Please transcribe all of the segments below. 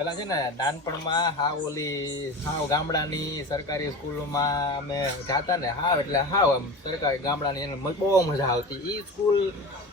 પેલા છે ને નાનપણમાં હા ઓલી, હાવ ગામડાની સરકારી સ્કૂલોમાં અમે જાતા ને, હાવ એટલે હાવ આમ સરકારી ગામડાની એને બહુ મજા આવતી. એ સ્કૂલ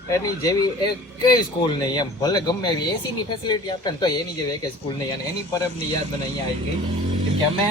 એની જેવી એક, કઈ સ્કૂલ નહીં એમ. ભલે ગમે એવી એસીની ફેસિલિટી આપે ને, તો એની જેવી એક સ્કૂલ નહીં. અને એની પરબની યાદ મને અહીંયા આવી ગઈ. કેમ અમે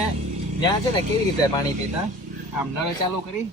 ત્યાં છે ને, કેવી રીતે પાણી પીતા? આમ નળ ચાલુ કરી.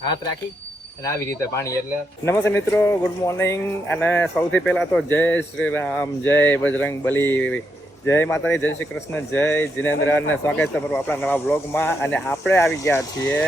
હાથ રાખી. અને આવી રીતે પાણી એટલે નમસ્તે મિત્રો ગુડ મોર્નિંગ અને સૌથી પહેલા તો જય શ્રી રામ, જય બજરંગ બલી. જય માતાજી, જય શ્રી કૃષ્ણ, જય જિનેન્દ્ર અને સ્વાગત તમારું આપણા નવા બ્લોગમાં અને આપણે આવી ગયા છીએ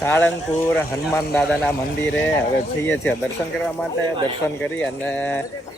સાળંગપુર હનુમાન દાદાના મંદિરે. હવે જઈએ છીએ દર્શન કરવા માટે. દર્શન કરી અને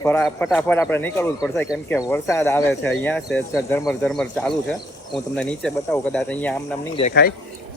ફટાફટ આપણે નીકળવું જ પડશે, કેમ કે વરસાદ આવે છે અહીંયા. છે ઝરમર ઝરમર ચાલુ છે. હું તમને નીચે બતાવું, કદાચ અહીંયા આમ નામ નહીં દેખાય.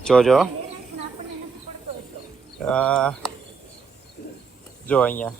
જોજો. જો અહીંયા.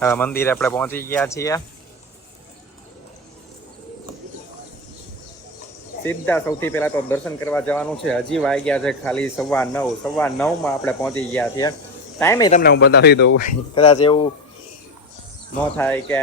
હવે મંદિરે આપણે પહોંચી ગયા છીએ. સીધા સૌથી પહેલા તો દર્શન કરવા જવાનું છે. હજી વાગ્યા છે ખાલી સવા નવ. સવા નવમાં આપણે પહોંચી ગયા છીએ. ટાઈમે તમને હું બતાવી દઉં. કદાચ એવું ન થાય કે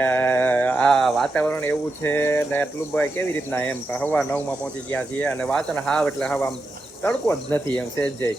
આ વાતાવરણ એવું છે ને એટલું ભાઈ કેવી રીતના એમ? હવા નવમાં પહોંચી ગયા છીએ અને વાતન હાવ એટલે હવા આમ તડકો જ નથી એમ, સેજ જઈ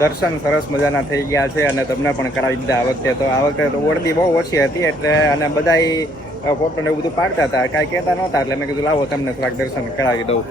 દર્શન સરસ મજાના થઈ ગયા છે અને તમને પણ કરાવી દીધા આ વખતે તો આ વખતે તો ઓળદી બહુ ઓછી હતી એટલે અને બધા ફોટો ને બધું પાડતા હતા. કાંઈ કહેતા નહોતા એટલે મેં કીધું, લાવો તમને થોડાક દર્શન કરાવી દઉં.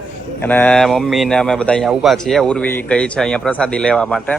અને મમ્મી ને અમે બધા અહીંયા ઊભા છીએ. ઉર્વી ગઈ છે અહીંયા પ્રસાદી લેવા માટે.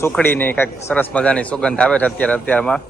સુખડીની કાંઈક સરસ મજાની સુગંધ આવે છે અત્યારે અત્યારમાં.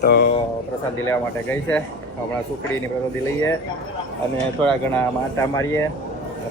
તો પ્રસાદી લેવા માટે ગઈ છે. હમણાં સુખડીની પ્રસાદી લઈએ અને થોડા ઘણા માટા મારીએ.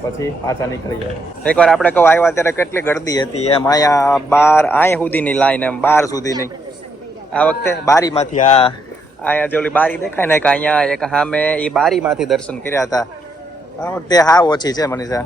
પછી પાછા નીકળીએ એકવાર આપણે કહું આવ્યા ત્યારે કેટલી ગરદી હતી એમ. અહીંયા બાર અહીંયા સુધીની લાઈન એમ, બાર સુધીની. આ વખતે બારીમાંથી, હા. અહીંયા જે ઓલી બારી દેખાય ને કે અહીંયા, એક સામે એ બારીમાંથી દર્શન કર્યા હતા. આ વખતે હા ઓછી છે, મનીષા.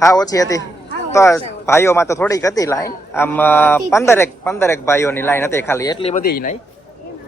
હા, ઓછી હતી. તો ભાઈઓમાં તો થોડીક હતી લાઈન આમ પંદરેક પંદરેક ભાઈઓની લાઈન હતી ખાલી, એટલી બધી નહીં.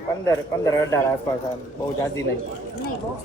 પંદર પંદર અઢાર આસપાસ બહુ જાજી નહીં.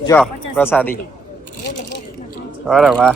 જો પ્રસાદી. અરે વાહ.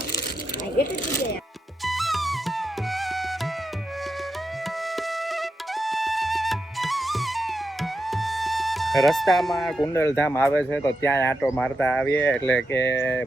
રસ્તામાં કુંડલધામ આવે છે તો ત્યાં આંટો મારતા આવીએ એટલે કે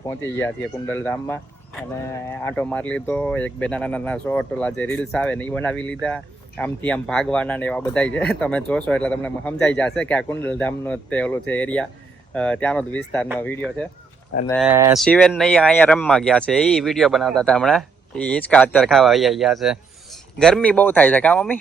પહોંચી ગયા છીએ કુંડલધામમાં. અને આંટો મારી લીધો એક બે નાના નાના શોર્ટ ઓલા જે રીલ્સ આવે ને એ બનાવી લીધા. આમથી આમ ભાગવાના ને એવા બધા છે. તમે જોશો એટલે તમને સમજાઈ જશે કે આ કુંડલધામનો તે ઓલો છે એરિયા ત્યાંનો જ વિસ્તારનો વીડિયો છે. અને શિવેન નહીં અહીંયા રમવા ગયા છે. એ વીડિયો બનાવતા હતા હમણાં. એ હિંચકા અત્યારે ખાવા અહીંયા ગયા છે. ગરમી બહુ થાય છે કા મમ્મી?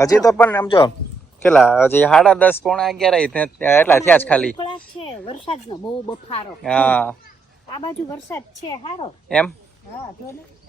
હજી તો પણ આમ જો કેટલા હજી સાડા દસ પોણા અગિયાર એટલા થયા જ ખાલી. બહુ બફારો. હા. આ બાજુ વરસાદ છે સારો. એમ? હા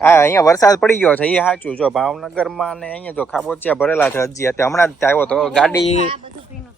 હા અહીંયા વરસાદ પડી ગયો છે એ સાચું. જો ભાવનગરમાં ને અહીંયા જો ખાબોચિયા ભરેલા છે હજી અત્યારે હમણાં જ આવ્યો તો ગાડી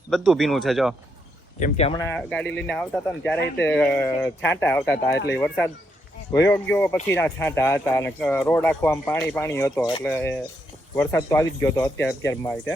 બધું ભીનું. છે જો. કેમ કે હમણાં ગાડી લઈને આવતા હતા ને ત્યારે તે છાંટા આવતા હતા એટલે વરસાદ વયો ગયો પછી ના છાંટા હતા અને રોડ આખો આમ પાણી પાણી હતો એટલે વરસાદ તો આવી જ ગયો હતો અત્યારે અત્યારમાં આવી રીતે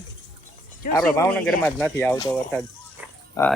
આપણે ભાવનગરમાં જ નથી આવતો વરસાદ.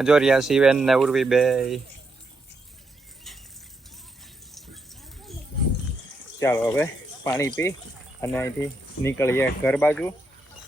જોરિયા શિવેન ને ઉર્વી બે ચાલો હવે પાણી પી અને અહીંથી નીકળીએ ઘર બાજુ.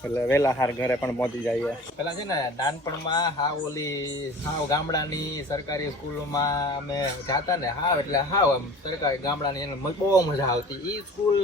એટલે વહેલા હાર ઘરે પણ પહોંચી જઈએ. પેલા છે ને, નાનપણમાં હાવ ઓલી, હાવ ગામડાની સરકારી સ્કૂલમાં અમે જાતા ને, હાવ એટલે હાવ આમ સરકારી ગામડાની એને બહુ મજા આવતી. એ સ્કૂલ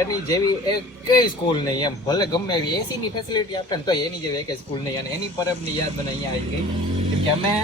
એની જેવી એક કઈ સ્કૂલ નહીં એમ. ભલે ગમે એવી એસીની ફેસિલિટી આપે ને તો એની જેવી એક સ્કૂલ નહીં. અને એની પરબની યાદ મને અહીંયા આવી ગઈ. કેમ કે અમે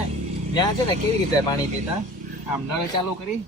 ત્યાં છે ને, કેવી રીતે પાણી પીતા? આમ નળ ચાલુ કરી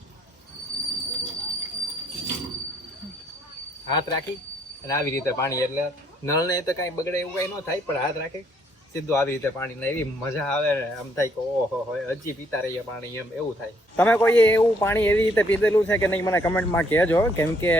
હાથ રાખી અને આવી રીતે પાણી એટલે નળને તો કાંઈ બગડે એવું કાંઈ ન થાય પણ હાથ રાખી. સીધું આવી રીતે પાણી ને એવી મજા આવે ને આમ થાય કે ઓહો હો હજી પીતા રહીએ પાણી એમ એવું થાય. તમે કોઈ એવું પાણી એવી રીતે પીધેલું છે કે નહીં મને કમેન્ટમાં કહેજો કેમ કે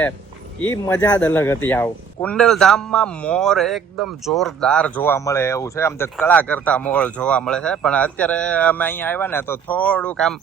એ મજા જ અલગ હતી આવું. કુંડલ ધામમાં મોર એકદમ જોરદાર જોવા મળે એવું છે. આમ તો કળા કરતા મોર જોવા મળે છે. પણ અત્યારે અમે અહીંયા આવ્યા ને તો થોડુંક આમ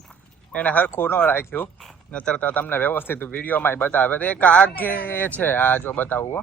એને હરખું ન રાખ્યું. નતર તો તમને વ્યવસ્થિત વિડીયોમાં બતાવે તો એક આગે છે આ જો બતાવું હો.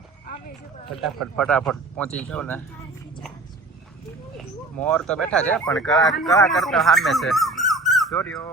ફટાફટ ફટાફટ પહોંચી જાવ ને. મોર તો બેઠા છે પણ કળા કળા કરતા સામે છે. ચોર્યો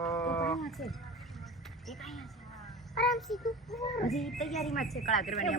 હજી તૈયારીમાં છે કળા કરવાની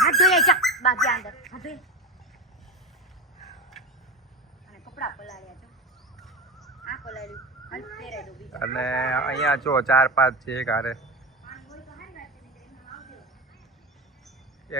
હાથ ધોયા ચા બાકી અંદર હાથ ધોઈ અને કપડા પલાળ્યા છો આ પલાળ્યું હાલ પહેરાઈ દો બીજા અને અહીંયા જો ચાર પાંચ છે એક હારે.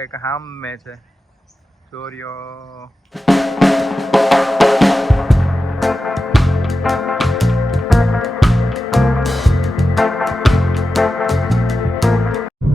એક હામે છે. ચોરીઓ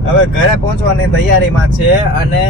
હવે ઘરે પહોંચવાની તૈયારીમાં છે અને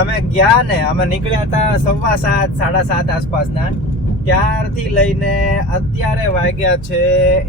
અમે ગયા ને, અમે નીકળ્યા હતા સવા સાત, સાડા સાત આસપાસના. ત્યારથી લઈને અત્યારે વાગ્યા છે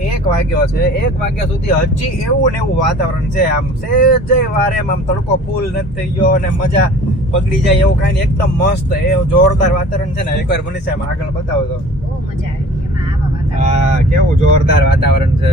એક વાગ્યો છે એક વાગ્યા સુધી હજી એવું ને એવું વાતાવરણ છે આમ. સેજય વારે આમ તડકો ફૂલ નથી થઈ ગયો અને મજા બગડી જાય એવું કાંઈ એકદમ મસ્ત એવું જોરદાર વાતાવરણ છે ને. એકવાર મનીષા સાહેબ આગળ બતાવો તો. બહુ મજા આવી એમાં આવા વાતાવરણ. હા કેવું જોરદાર વાતાવરણ છે.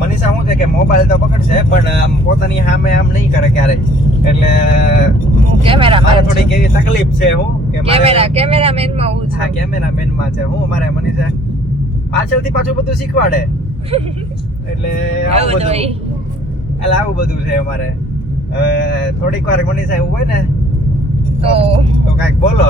મનીષા શું છે કે મોબાઈલ તો પકડશે પણ આમ પોતાની સામે આમ નહીં કરે ક્યારેક એટલે હું કેમેરા મારે થોડીક એવી તકલીફ છે હું કેમેરા કેમેરામેનમાં હું હા છું. કેમેરામેનમાં છે હું મારે મનીષા પાછળથી પાછું બધું શીખવાડે. એટલે આવું બધું. એટલે આવું બધું છે અમારે. હવે થોડીક વાર મનીષા એવું હોય ને તો? તો કાંઈક બોલો.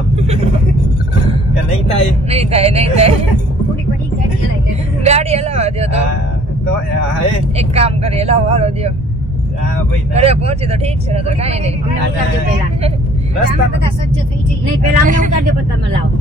કે નહીં થાય? નહીં થાય નહીં થાય. ગાડી હલાવી દો તો. હા, તો એક કામ કરી હલાવવા હાલો દો હા ભાઈ ના. પહોંચી તો ઠીક છે નહીંતર કાંઈ નહીં. ઉતારજો પહેલા રસ્તા બધા સજ્જ થઈ જઈએ. નહીં પહેલા અમને ઉતારજો પછી તમે લાવો.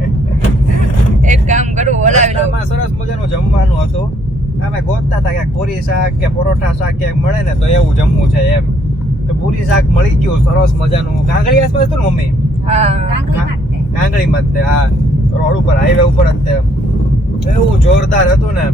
એક કામ કરું હલાવી લઉં. સરસ મજાનું જમવાનું હતું. અમે ગોતતા હતા કે પૂરી શાક કે પરોઠા શાક ક્યાંક મળે ને તો એવું જમવું છે એમ. તો પૂરી શાક મળી ગયું સરસ મજાનું. કાંગળી આસપાસ હતું ને મમ્મી? ગાંગડી માં જ તે. તે હા. રોડ ઉપર હાઈવે ઉપર જ તે. એવું જોરદાર હતું ને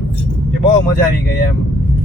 કે બહુ મજા આવી ગઈ એમ.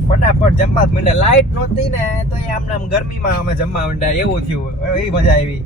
ફટાફટ જમવા માંડ્યા. લાઈટ નહોતી ને, તો એ આમને આમ ગરમીમાં અમે જમવા માંડ્યા. એવું થયું. એવી મજા આવી.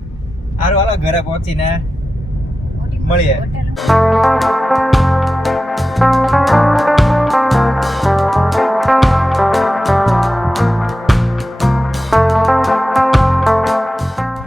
હારું, હાલો, ઘરે પહોંચીને મળીએ.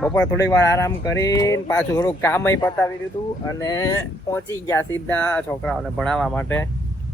બપોરે થોડીક વાર આરામ કરીને પાછું થોડુંક કામ પતાવી દીધું અને પહોંચી ગયા સીધા છોકરાઓને ભણાવવા માટે.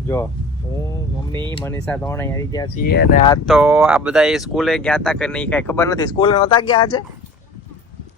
જો. મમ્મી, મનીષા ત્રણ આવી ગયા છીએ અને આ તો આ બધા એ સ્કૂલે ગયા હતા કે નહીં કાંઈ ખબર નથી. સ્કૂલે નહોતા ગયા આજે?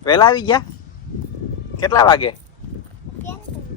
વહેલા આવી ગયા? કેટલા વાગે?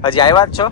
હજી આવ્યા જ છો?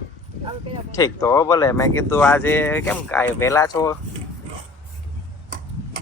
ઠીક, તો ભલે. મેં કીધું આજે કેમ વહેલા છો?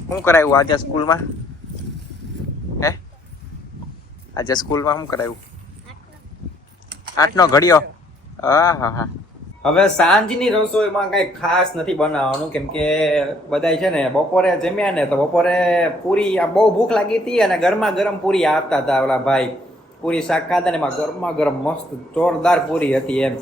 શું કરાયું આજે સ્કૂલમાં? હે? આજે સ્કૂલમાં શું કરાયું? આઠનો ઘડિયો. હા હા હા. હવે સાંજની રસોઈમાં કંઈ ખાસ નથી બનાવવાનું, કેમ કે બધાય છે ને બપોરે જમ્યા ને તો બપોરે પૂરી આ બહુ ભૂખ લાગી હતી અને ગરમા ગરમ પૂરી આપતા હતા ઓલા ભાઈ. પૂરી શાક ખાતા ને એમાં ગરમા ગરમ મસ્ત જોરદાર પૂરી હતી એમ.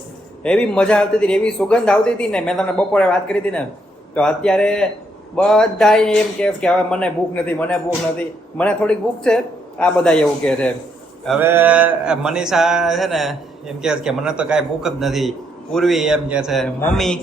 એવી મજા આવતી હતી એવી સુગંધ આવતી હતી ને, મેં તમને બપોરે વાત કરી હતી ને, તો અત્યારે બધા એમ કહે કે હવે મને ભૂખ નથી, મને ભૂખ નથી. મને થોડીક ભૂખ છે, આ બધા એવું કહે છે. હવે મનીષા છે ને એમ કહે કે મને તો કાંઈ ભૂખ જ નથી. પૂર્વી એમ કે છે. મમ્મી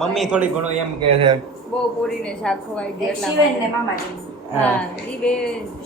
મમ્મી થોડી ઘણું એમ કે છે. બહુ પૂરીને શાક ખવાઈ ગયું શિવેન ને. મામાજી હા ઈ બે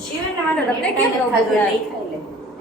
શિવેન ને માનો તમને કેમ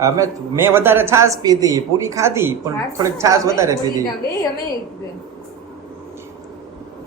અમે મેં વધારે છાશ પીધી પૂરી ખાધી પણ થોડીક છાશ વધારે પીધી. બે અમે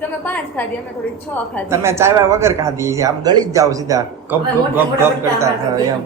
તમે પાંચ ખાધી અમે થોડી છ ખાધી. તમે ચાવ્યા વગર ખાધી છે. આમ ગળી જ જાવ સીધા. ગપ ગપ ગપ ગપ કરતા હા, એમ.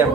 એમ.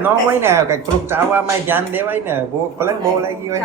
ન હોય ને કંઈક થોડુંક ચાવવામાં ધ્યાન દેવાય ને ભૂખ ભલે બહુ લાગી હોય.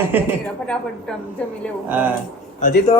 હજી તો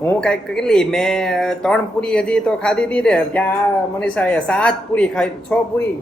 હું કંઈક કેટલી મેં ત્રણ પૂરી હજી તો ખાધી હતી ને ત્યાં મનીષાએ સાત પૂરી ખાઈ છ પૂરી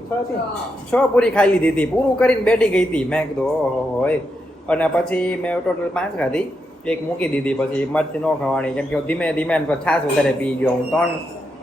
છ પૂરી ખાઈ લીધી હતી પૂરું કરીને બેઠી ગઈ હતી. મેં કીધું ઓહો હોય અને પછી મેં ટોટલ પાંચ ખાધી એક મૂકી દીધી પછી મરચી ન ખાવાની કેમ કે ધીમે ધીમે છાસ વધારે પી ગયો હું ત્રણ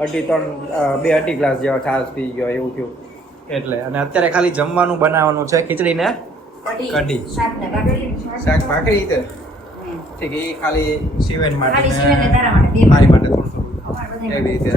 અઢી ત્રણ બે અઢી ગ્લાસ જેવા છાસ પી ગયો એવું થયું. એટલે અને અત્યારે ખાલી જમવાનું બનાવવાનું છે ખીચડી ને કઢી. શાક ભાખરી છે. ઠીક એ ખાલી શિવેન માટે મારી માટે. થોડું થોડું. એવી રીતે.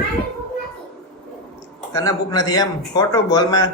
તને ભૂખ નથી એમ? ખોટું બોલમાં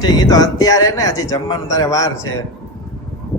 ઠીક એ તો અત્યારે ને હજી જમવાનું તારે વાર છે.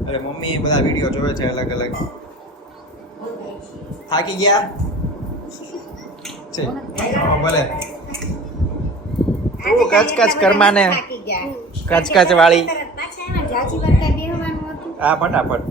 અરે મમ્મી બધા વીડિયો જોવે છે અલગ અલગ. થાકી ગયા? છે. ભલે. તું કચ કચ કરમાને. કચકચ કચ કચ વાળી. હા ફટાફટ.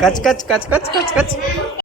કચકચ કચ કચ કચ કચ કચ કચ